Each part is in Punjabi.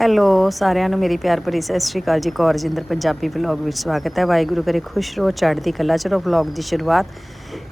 ਹੈਲੋ ਸਾਰਿਆਂ ਨੂੰ ਮੇਰੀ ਪਿਆਰ ਭਰੀ ਸਤਿ ਸ਼੍ਰੀ ਅਕਾਲ ਜੀ। ਕੌਰਜਿੰਦਰ ਪੰਜਾਬੀ ਵਲੌਗ ਵਿੱਚ ਸਵਾਗਤ ਹੈ। ਵਾਹਿਗੁਰੂ ਕਰੇ ਖੁਸ਼ ਰਹੋ, ਚੜ੍ਹਦੀ ਕਲਾ ਚਲੋ ਵਲੌਗ ਦੀ ਸ਼ੁਰੂਆਤ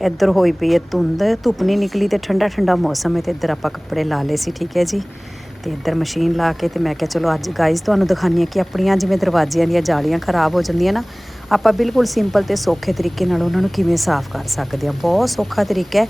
ਇੱਧਰ ਹੋਈ ਪਈ ਹੈ ਧੁੰਦ। ਧੁੱਪ ਨਹੀਂ ਨਿਕਲੀ ਤੇ ਠੰਡਾ ਠੰਡਾ ਮੌਸਮ ਹੈ ਤੇ ਇੱਧਰ ਆਪਾਂ ਕੱਪੜੇ ਲਾ ਲਏ ਸੀ, ਠੀਕ ਹੈ ਜੀ। ਤੇ ਇੱਧਰ ਮਸ਼ੀਨ ਲਾ ਕੇ ਤੇ ਮੈਂ ਕਿਹਾ, ਚਲੋ ਅੱਜ ਗਾਈਜ਼ ਤੁਹਾਨੂੰ ਦਿਖਾਉਂਦੀ ਹਾਂ ਕਿ ਆਪਣੀਆਂ ਜਿਵੇਂ ਦਰਵਾਜ਼ਿਆਂ ਦੀਆਂ ਜਾਲੀਆਂ ਖਰਾਬ ਹੋ ਜਾਂਦੀਆਂ ਨਾ, ਆਪਾਂ ਬਿਲਕੁਲ ਸਿੰਪਲ ਤੇ ਸੌਖੇ ਤਰੀਕੇ ਨਾਲ ਉਹਨਾਂ ਨੂੰ ਕਿਵੇਂ ਸਾਫ਼ ਕਰ ਸਕਦੇ ਹਾਂ। ਬਹੁਤ ਸੌਖਾ ਤਰੀਕਾ ਹੈ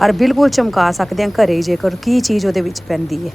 ਔਰ ਬਿਲਕੁਲ ਚਮਕਾ ਸਕਦੇ ਹਾਂ ਘਰੇ ਹੀ ਜੇਕਰ ਕੀ ਚੀਜ਼ ਉਹਦੇ ਵਿੱਚ ਪੈਂਦੀ ਹੈ।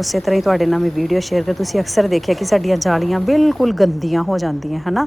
ਉਸੇ ਤਰ੍ਹਾਂ ਹੀ ਤੁਹਾਡੇ ਨਾਲ ਮੈਂ ਵੀਡੀਓ ਸ਼ੇਅਰ ਕਰ। ਤੁਸੀਂ ਅਕਸਰ ਦੇਖਿਆ ਕਿ ਸਾਡੀਆਂ ਜਾਲੀਆਂ ਬਿਲਕੁਲ ਗੰਦੀਆਂ ਹੋ ਜਾਂਦੀਆਂ, ਹਨਾ?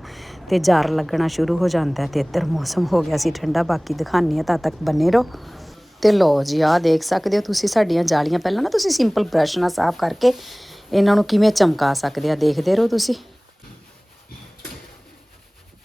ਤੇ ਜਾਰ ਲੱਗਣਾ ਸ਼ੁਰੂ ਹੋ ਜਾਂਦਾ ਹੈ ਤੇ ਇੱਧਰ ਮੌਸਮ ਹੋ ਗਿਆ ਸੀ ਠੰਡਾ। ਬਾਕੀ ਦਿਖਾਨੀ ਆ ਤਦ ਤੱਕ ਬਨੇ ਰਹੋ। ਤੇ ਲਓ ਜੀ, ਆਹ ਦੇਖ ਸਕਦੇ ਹੋ ਤੁਸੀਂ ਸਾਡੀਆਂ ਜਾਲੀਆਂ। ਪਹਿਲਾਂ ਨਾ ਤੁਸੀਂ ਸਿੰਪਲ ਬ੍ਰਸ਼ ਨਾਲ ਸਾਫ਼ ਕਰਕੇ ਇਹਨਾਂ ਨੂੰ ਕਿਵੇਂ ਚਮਕਾ ਸਕਦੇ ਆ, ਦੇਖਦੇ ਰਹੋ ਤੁਸੀਂ।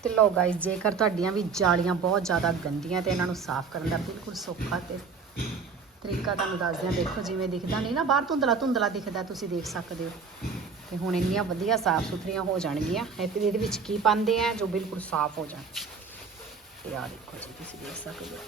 ਤੇ ਲਓ ਗਾਇਸ ਜੇਕਰ ਤੁਹਾਡੀਆਂ ਵੀ ਜਾਲੀਆਂ ਬਹੁਤ ਜ਼ਿਆਦਾ ਗੰਦੀਆਂ ਤੇ ਇਹਨਾਂ ਨੂੰ ਸਾਫ਼ ਕਰਨ ਦਾ ਬਿਲਕੁਲ ਸੌਖਾ ਤੇ ਤਰੀਕਾ ਤੁਹਾਨੂੰ ਦੱਸਦੇ ਆ ਦੇਖੋ ਜਿਵੇਂ ਦਿਖਦਾ ਨਹੀਂ ਨਾ ਬਾਹਰ ਧੁੰਦਲਾ ਧੁੰਦਲਾ ਦਿਖਦਾ ਤੁਸੀਂ ਦੇਖ ਸਕਦੇ ਹੋ। ਤੇ ਹੁਣ ਇੰਨੀਆਂ ਵਧੀਆ ਸਾਫ਼ ਸੁਥਰੀਆਂ ਹੋ ਜਾਣਗੀਆਂ। ਇਹ ਫਿਰ ਇਹਦੇ ਵਿੱਚ ਕੀ ਪਾਉਂਦੇ ਆ ਜੋ ਬਿਲਕੁਲ ਸਾਫ਼ ਹੋ ਜਾਣ। ਤੇ ਆ ਦੇਖੋ ਜੀ ਤੁਸੀਂ ਦੇਖ ਸਕਦੇ ਹੋ।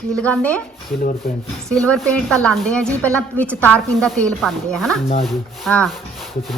ਕੀ ਲਗਾਉਂਦੇ ਆ? ਸਿਲਵਰ ਪੇਂਟ ਸਿਲਵਰ ਪੇਂਟ ਤਾਂ ਲਾਉਂਦੇ ਆ ਜੀ ਪਹਿਲਾਂ ਵਿੱਚ ਤਾਰਪੀਨ ਦਾ ਤੇਲ ਪਾਉਂਦੇ ਆ ਹਨਾ? ਨਾ ਜੀ। ਹਾਂ।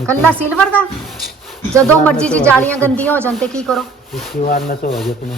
ਕੱਲਾ ਸਿਲਵਰ ਦਾ? ਜਦੋਂ ਮਰਜ਼ੀ ਜੀ ਜਾਲੀਆਂ ਗੰਦੀਆਂ ਹੋ ਜਾਣ ਤੇ ਕੀ ਕਰੋ इसकी वारनेस हो गई अपने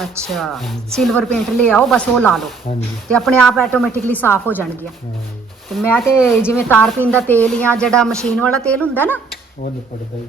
ਅੱਛਾ ਸਿਲਵਰ ਪੇਂਟ ਲੈ ਆਓ ਬਸ ਉਹ ਲਾ ਲਓ हाँ जी ਤੇ ਆਪਣੇ ਆਪ ਆਟੋਮੈਟਿਕਲੀ ਸਾਫ਼ ਹੋ ਜਾਣਗੀਆਂ हाँ जी। ਤੇ ਮੈਂ ਤੇ ਜਿਵੇਂ ਤਾਰ ਪੀਣ ਦਾ ਤੇਲ ਜਾਂ ਜਿਹੜਾ ਮਸ਼ੀਨ ਵਾਲਾ ਤੇਲ ਹੁੰਦਾ ਨਾ वो नहीं पड़ता ही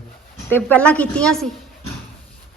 ਤੇ ਪਹਿਲਾਂ ਕੀਤੀਆਂ ਸੀ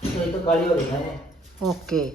ये तो काली हो रही है ਓਕੇ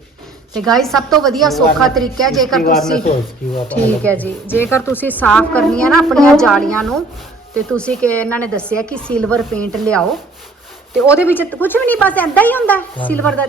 ਤੇ ਗਾਇਸ ਸਭ ਤੋਂ ਵਧੀਆ ਸੌਖਾ ਤਰੀਕਾ ਹੈ ਜੇਕਰ इसकी वारनेस ਤੁਸੀਂ हो इसकी वो ਠੀਕ ਹੈ ਜੀ ਜੇਕਰ ਤੁਸੀਂ ਸਾਫ਼ ਕਰਨੀਆਂ ਨਾ ਆਪਣੀਆਂ ਜਾਲੀਆਂ ਨੂੰ ਤੇ ਤੁਸੀਂ ਕਿ ਇਹਨਾਂ ਨੇ ਦੱਸਿਆ ਕਿ ਸਿਲਵਰ ਪੇਂਟ ਲਿਆਓ ਤੇ ਉਹਦੇ ਵਿੱਚ ਕੁਝ ਵੀ ਨਹੀਂ ਬਸ ਐਦਾਂ ਹੀ ਹੁੰਦਾ ਸਿਲਵਰ ਦਾ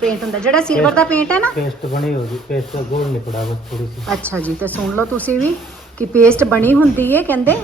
ਪੇਂਟ ਹੁੰਦਾ। ਜਿਹੜਾ ਸਿਲਵਰ ਦਾ ਪੇਂਟ ਹੈ ਨਾ। ਪੇਸਟ ਬਣੀ ਹੋ ਜੀ ਪੇਸਟ ਦਾ ਗੋਲ ਨਿਪੜਾ ਬਸ ਥੋੜੀ ਸੀ ਅੱਛਾ ਜੀ ਤੇ ਸੁਣ ਲਓ ਤੁਸੀਂ ਵੀ ਕਿ ਪੇਸਟ ਬਣੀ ਹੁੰਦੀ ਹੈ ਕਹਿੰਦੇ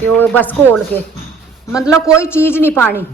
ਤੇ ਉਹ ਬਸ ਘੋਲ ਕੇ। ਮਤਲਬ ਕੋਈ ਚੀਜ਼ ਨਹੀਂ ਪਾਣੀ।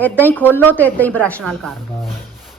ਐਦਾਂ ਹੀ ਖੋਲੋ ਤੇ ਐਦਾਂ ਹੀ ਬਰਸ਼ ਨਾਲ ਕਰ ਲਓ।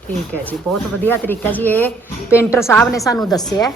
ਠੀਕ ਹੈ ਜੀ ਬਹੁਤ ਵਧੀਆ ਤਰੀਕਾ ਜੀ। ਇਹ ਪੇਂਟਰ ਸਾਹਿਬ ਨੇ ਸਾਨੂੰ ਦੱਸਿਆ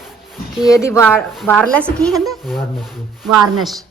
ਕਿ ਇਹਦੀ ਵਾਇਰਲੈਸ ਕੀ ਕਹਿੰਦੇ? ਵਾਰਨਿਸ਼ ਵਾਰਨਿਸ਼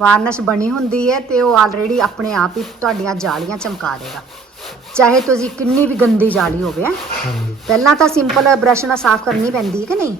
ਵਾਰਨਿਸ਼ ਬਣੀ ਹੁੰਦੀ ਹੈ ਤੇ ਉਹ ਆਲਰੇਡੀ ਆਪਣੇ ਆਪ ਹੀ ਤੁਹਾਡੀਆਂ ਜਾਲੀਆਂ ਚਮਕਾ ਦੇਗਾ। ਚਾਹੇ ਤੁਸੀਂ ਕਿੰਨੀ ਵੀ ਗੰਦੀ ਜਾਲੀ ਹੋਵੇ ਹੈ। ਪਹਿਲਾਂ ਤਾਂ ਸਿੰਪਲ ਬ੍ਰਸ਼ ਨਾਲ ਸਾਫ਼ ਕਰਨੀ ਪੈਂਦੀ ਹੈ ਕਿ ਨਹੀਂ?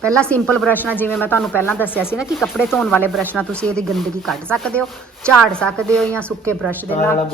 ਪਹਿਲਾਂ ਸਿੰਪਲ ਬ੍ਰਸ਼ ਨਾਲ ਜਿਵੇਂ ਮੈਂ ਤੁਹਾਨੂੰ ਪਹਿਲਾਂ ਦੱਸਿਆ ਸੀ ਨਾ ਕਿ ਕੱਪੜੇ ਧੋਣ ਵਾਲੇ ਬ੍ਰਸ਼ ਨਾਲ ਤੁਸੀਂ ਇਹਦੀ ਗੰਦਗੀ ਕੱਢ ਸਕਦੇ ਹੋ ਝਾੜ ਸਕਦੇ ਹੋ ਜਾਂ ਸੁੱਕੇ ਬ੍ਰਸ਼ ਦੇ ਤਾਰ ਨਾਲ।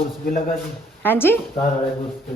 ਹਾਂਜੀ?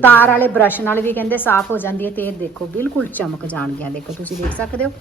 ਤਾਰ ਵਾਲੇ ਬੁਰਸ਼ ਨਾਲ ਵੀ ਕਹਿੰਦੇ ਸਾਫ਼ ਹੋ ਜਾਂਦੀ ਹੈ ਤੇ ਇਹ ਦੇਖੋ ਬਿਲਕੁਲ ਚਮਕ ਜਾਣਗੀਆਂ। ਦੇਖੋ ਤੁਸੀਂ ਦੇਖ ਸਕਦੇ ਹੋ।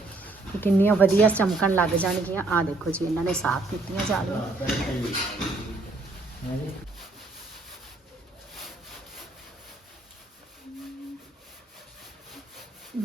ਕਿੰਨੀਆਂ ਵਧੀਆ ਚਮਕਣ ਲੱਗ ਜਾਣਗੀਆਂ। ਆ ਦੇਖੋ ਜੀ, ਇਹਨਾਂ ਨੇ ਸਾਫ਼ ਕੀਤੀਆਂ ਜਾ ਰਹੀਆਂ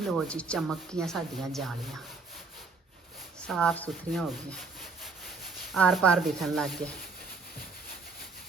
ਲੋ ਜੀ, ਚਮਕੀਆਂ ਸਾਡੀਆਂ ਜਾਲੀਆਂ। ਸਾਫ਼ ਸੁਥਰੀਆਂ ਹੋ ਗਈਆਂ। ਆਰ ਪਾਰ ਦਿਖਣ ਲੱਗ ਗਏ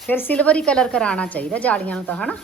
ਫਿਰ ਸਿਲਵਰੀ ਕਲਰ ਕਰਾਉਣਾ ਚਾਹੀਦਾ ਜਾਲੀਆਂ ਨੂੰ ਤਾਂ, ਹਨਾ?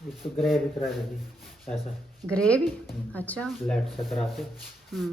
ਇਸ ਤੋਂ ਗ੍ਰੇ ਵੀ ਕਰਾ ਦਿੰਦੀ ऐसा ਗ੍ਰੇ ਵੀ ਅੱਛਾ लाइट से करा के ਹੂੰ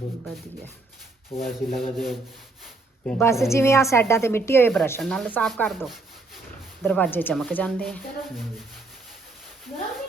वो ਵਧੀਆ वो ऐसी लगा जो paint ਬਸ कराई। ਜਿਵੇਂ ਆ ਸਾਈਡਾਂ ਤੇ ਮਿੱਟੀ ਹੋਏ ਬ੍ਰਸ਼ ਨਾਲ ਸਾਫ਼ ਕਰ ਦੋ ਦਰਵਾਜ਼ੇ ਚਮਕ ਜਾਂਦੇ ਆ हाँ जी।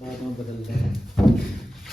बाद में बदल जाए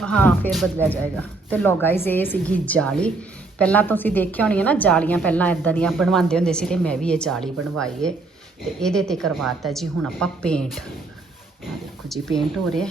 ਹਾਂ, ਫਿਰ ਬਦਲਿਆ ਜਾਏਗਾ। ਤੇ ਲੋ ਗਾਇਸ ਇਹ ਸੀਗੀ ਜਾਲੀ। ਪਹਿਲਾਂ ਤੁਸੀਂ ਦੇਖਿਆ ਹੋਣੀ ਹੈ ਨਾ, ਜਾਲੀਆਂ ਪਹਿਲਾਂ ਇਦਾਂ ਦੀਆਂ ਬਣਵਾਉਂਦੇ ਹੁੰਦੇ ਸੀ ਤੇ ਮੈਂ ਵੀ ਇਹ ਜਾਲੀ ਬਣਵਾਈ ਏ। ਤੇ ਇਹਦੇ ਤੇ ਕਰਵਾਤਾ ਜੀ ਹੁਣ ਆਪਾਂ ਪੇਂਟ ਆ ਦੇਖੋ ਜੀ ਪੇਂਟ ਹੋ ਰਿਹਾ।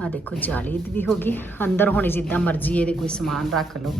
ਆ ਦੇਖੋ, ਜਾਲੀ ਵੀ ਹੋ ਗਈ। ਅੰਦਰ ਹੋਣੀ ਜਿੱਦਾਂ ਮਰਜ਼ੀ ਇਹਦੇ ਕੋਈ ਸਮਾਨ ਰੱਖ ਲਓ।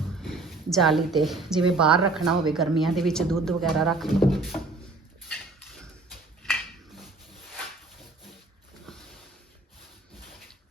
ਜਾਲੀ ਤੇ ਜਿਵੇਂ ਬਾਹਰ ਰੱਖਣਾ ਹੋਵੇ, ਗਰਮੀਆਂ ਦੇ ਵਿੱਚ ਦੁੱਧ ਵਗੈਰਾ ਰੱਖ ਲਓ।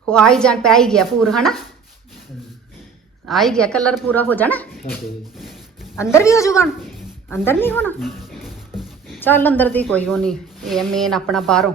ਹੋ ਆ ਹੀ ਪੈ ਹੀ ਗਿਆ ਪੂਰ ਹਨਾ? ਆ ਗਿਆ ਕਲਰ ਪੂਰਾ ਹੋ ਜਾਣਾ? ਅੰਦਰ ਵੀ ਹੋ ਜਾਊਗਾ ਅੰਦਰ ਨਹੀਂ ਹੋਣਾ? ਚੱਲ ਅੰਦਰ ਦੀ ਕੋਈ ਹੋ ਨਹੀਂ ਇਹ ਮੇਨ ਆਪਣਾ ਬਾਹਰੋਂ।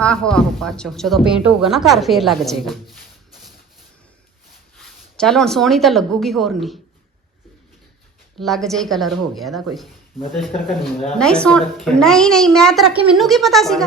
ਆਹੋ ਆਹੋ ਪਾਚੋ ਜਦੋਂ ਪੇਂਟ ਹੋਊਗਾ ਨਾ ਘਰ ਫੇਰ ਲੱਗ ਜਾਏਗਾ। ਚੱਲ ਹੁਣ ਸੋਹਣੀ ਤਾਂ ਲੱਗੂਗੀ ਹੋਰ ਨਹੀਂ। ਲੱਗ ਜਾਈ ਕਲਰ ਹੋ ਗਿਆ ਇਹਦਾ ਕੋਈ। ਮੈਂ ਤਾਂ ਇਸ ਕਰਕੇ ਨਹੀਂ ਨਹੀਂ ਸੋਹਣ ਨਹੀਂ ਨਹੀਂ ਮੈਂ ਤਾਂ ਰੱਖੀ ਮੈਨੂੰ ਕੀ ਪਤਾ ਸੀਗਾ?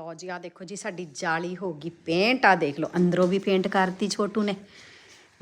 ਲਓ ਜੀ ਆ ਦੇਖੋ ਜੀ ਸਾਡੀ ਜਾਲੀ ਹੋ ਗਈ ਪੇਂਟ ਆ ਦੇਖ ਲਓ ਅੰਦਰੋਂ ਵੀ ਪੇਂਟ ਕਰਤੀ ਛੋਟੂ ਨੇ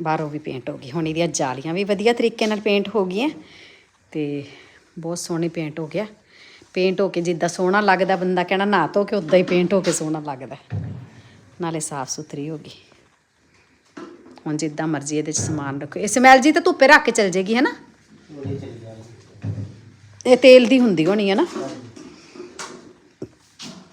ਬਾਹਰੋਂ ਵੀ ਪੇਂਟ ਹੋ ਗਈ। ਹੁਣ ਇਹਦੀਆਂ ਜਾਲੀਆਂ ਵੀ ਵਧੀਆ ਤਰੀਕੇ ਨਾਲ ਪੇਂਟ ਹੋ ਗਈਆਂ ਤੇ ਬਹੁਤ ਸੋਹਣੀ ਪੇਂਟ ਹੋ ਗਿਆ। ਪੇਂਟ ਹੋ ਕੇ ਜਿੱਦਾਂ ਸੋਹਣਾ ਲੱਗਦਾ ਬੰਦਾ ਕਹਿਣਾ ਨਾ ਧੋ ਕੇ ਉਦਾਂ ਹੀ ਪੇਂਟ ਹੋ ਕੇ ਸੋਹਣਾ ਲੱਗਦਾ। ਨਾਲੇ ਸਾਫ਼ ਸੁਥਰੀ ਹੋ ਗਈ। ਹੁਣ ਜਿੱਦਾਂ ਮਰਜ਼ੀ ਇਹਦੇ ਚ ਸਮਾਨ ਰੱਖੋ। ਇਹ ਸਮੈਲ ਜੀ ਤਾਂ ਧੁੱਪੇ ਰੱਖ ਕੇ ਚੱਲ ਜੇਗੀ ਹੈ ਨਾ ਇਹ ਤੇਲ ਦੀ ਹੁੰਦੀ ਹੋਣੀ ਹੈ ਨਾ?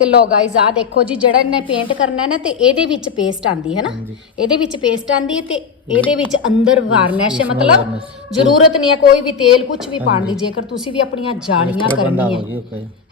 ਤੇ ਲੋ ਗਾਇਜ਼ ਆ ਦੇਖੋ ਜੀ ਜਿਹੜਾ ਇਹਨੇ ਪੇਂਟ ਕਰਨਾ ਹੈ ਨਾ ਤੇ ਇਹਦੇ ਵਿੱਚ ਪੇਸਟ ਆਂਦੀ ਹੈ ਨਾ? ਇਹਦੇ ਵਿੱਚ ਪੇਸਟ ਆਂਦੀ ਹੈ ਤੇ ਇਹਦੇ ਵਿੱਚ ਅੰਦਰ ਵਾਰਨਿਸ਼ ਹੈ ਮਤਲਬ ਜ਼ਰੂਰਤ ਨਹੀਂ ਹੈ ਕੋਈ ਵੀ ਤੇਲ ਕੁਝ ਵੀ ਪਾਣ ਦੀ ਜੇਕਰ ਤੁਸੀਂ ਵੀ ਆਪਣੀਆਂ ਜਾਲੀਆਂ ਕਰਨੀਆਂ।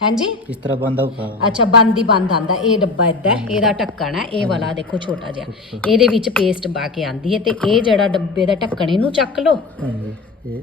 ਹਾਂਜੀ? ਕਿਸ ਤਰ੍ਹਾਂ ਬੰਦ ਹੋਊਗਾ ਅੱਛਾ ਬੰਦ ਹੀ ਬੰਦ ਆਂਦਾ ਇਹ ਡੱਬਾ ਇਦਾਂ ਇਹਦਾ ਢੱਕਣ ਹੈ ਇਹ ਵਾਲਾ ਦੇਖੋ ਛੋਟਾ ਜਿਹਾ। ਇਹਦੇ ਵਿੱਚ ਪੇਸਟ ਪਾ ਕੇ ਆਂਦੀ ਹੈ ਤੇ ਇਹ ਜਿਹੜਾ ਡੱਬੇ ਦਾ ਢੱਕਣ ਇਹਨੂੰ ਚੱਕ ਲਓ। ਹਾਂਜੀ। ਇਹ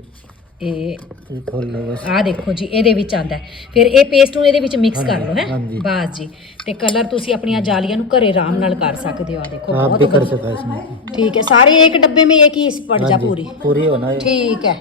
ਇਹ ये खोल लो बस ਆ ਦੇਖੋ ਜੀ ਇਹਦੇ ਵਿੱਚ ਆਂਦਾ ਹੈ। ਫਿਰ ਇਹ ਪੇਸਟ ਨੂੰ ਇਹਦੇ ਵਿੱਚ ਮਿਕਸ ਕਰ ਲਓ ਹੈ ਹਾਂਜੀ। ਬਸ ਜੀ ਤੇ ਕਲਰ ਤੁਸੀਂ ਆਪਣੀਆਂ ਜਾਲੀਆਂ ਨੂੰ ਘਰੇ ਆਰਾਮ ਨਾਲ ਕਰ ਸਕਦੇ ਹੋ ਆ ਦੇਖੋ आप ਬਹੁਤ भी कर ਵਧੀਆ। सका इसमें ਠੀਕ ਹੈ ਸਾਰੇ ਇੱਕ ਡੱਬੇ में एक ही इस पड़ जा हाँ जी, पूरी पूरी होना है ਠੀਕ ਹੈ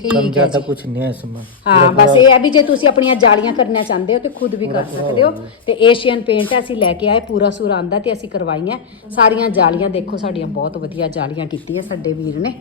कम ਠੀਕ ਹੈ ज्यादा ਜੀ कुछ नहीं है इसमें ਹਾਂ ਬਸ ਇਹ ਹੈ ਵੀ ਜੇ ਤੁਸੀਂ ਆਪਣੀਆਂ ਜਾਲੀਆਂ ਕਰਨਾ ਚਾਹੁੰਦੇ ਹੋ ਤੇ ਖੁਦ ਵੀ ਕਰ ਸਕਦੇ ਹੋ ਤੇ ਏਸ਼ੀਅਨ ਪੇਂਟ ਅਸੀਂ ਲੈ ਕੇ ਆਏ ਪੂਰਾ ਸੂਰ ਆਂਦਾ ਤੇ ਅਸੀਂ ਕਰਵਾਈਆਂ ਸਾਰੀਆਂ ਜਾਲੀਆਂ ਦੇਖੋ ਸਾਡੀਆਂ ਬਹੁਤ ਵਧੀਆ ਜਾਲੀਆਂ ਕੀਤੀਆਂ ਸਾਡੇ ਵੀਰ ਨੇ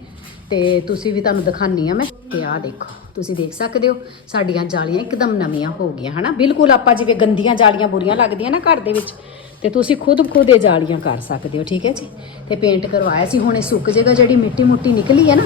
ਤੇ ਤੁਸੀਂ ਵੀ ਤੁਹਾਨੂੰ ਦਿਖਾਨੀ ਆ ਮੈਂ ਤੇ ਆਹ ਦੇਖੋ ਤੁਸੀਂ ਦੇਖ ਸਕਦੇ ਹੋ ਸਾਡੀਆਂ ਜਾਲੀਆਂ ਇੱਕਦਮ ਨਵੀਆਂ ਹੋ ਗਈਆਂ ਹਨਾ ਬਿਲਕੁਲ ਆਪਾਂ ਜਿਵੇਂ ਗੰਦੀਆਂ ਜਾਲੀਆਂ ਬੁਰੀਆਂ ਲੱਗਦੀਆਂ ਨਾ ਘਰ ਦੇ ਵਿੱਚ ਤੇ ਤੁਸੀਂ ਖੁਦ ਖੁਦ ਇਹ ਜਾਲੀਆਂ ਕਰ ਸਕਦੇ ਹੋ ਠੀਕ ਹੈ ਜੀ? ਤੇ ਪੇਂਟ ਕਰਵਾਇਆ ਸੀ ਹੁਣ ਇਹ ਸੁੱਕ ਜਾਏਗਾ ਜਿਹੜੀ ਮਿੱਟੀ ਮੁੱਟੀ ਨਿਕਲੀ ਹੈ ਨਾ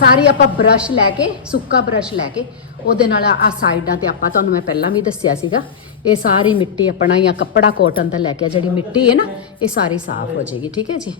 ਸਾਰੀ ਆਪਾਂ ਬਰਸ਼ ਲੈ ਕੇ ਸੁੱਕਾ ਬਰਸ਼ ਲੈ ਕੇ ਉਹਦੇ ਨਾਲ ਆ ਸਾਈਡਾਂ ਤੇ ਆਪਾਂ ਤੁਹਾਨੂੰ ਮੈਂ ਪਹਿਲਾਂ ਵੀ ਦੱਸਿਆ ਸੀਗਾ ਇਹ ਸਾਰੀ ਮਿੱਟੀ ਆਪਣਾ ਜਾਂ ਕੱਪੜਾ ਕਾਟਨ ਦਾ ਲੈ ਕੇ ਜਿਹੜੀ ਮਿੱਟੀ ਹੈ ਨਾ ਇਹ ਸਾਰੀ ਸਾਫ਼ ਹੋ ਜਾਏਗੀ ਠੀਕ ਹੈ ਜੀ?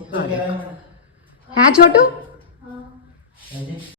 ਹੈ ਛੋਟੂ?